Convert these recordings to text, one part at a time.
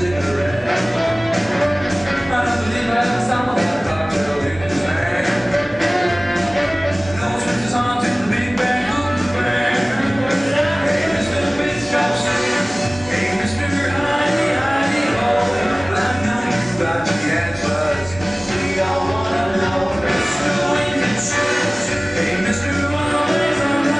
Now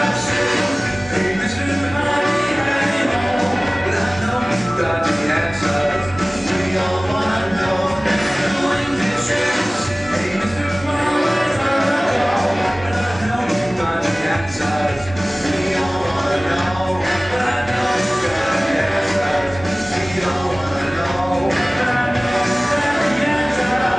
he's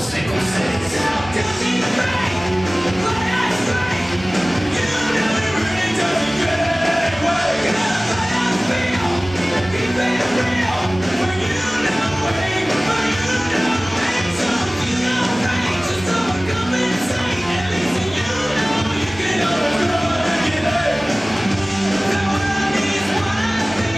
single six. Don't be afraid.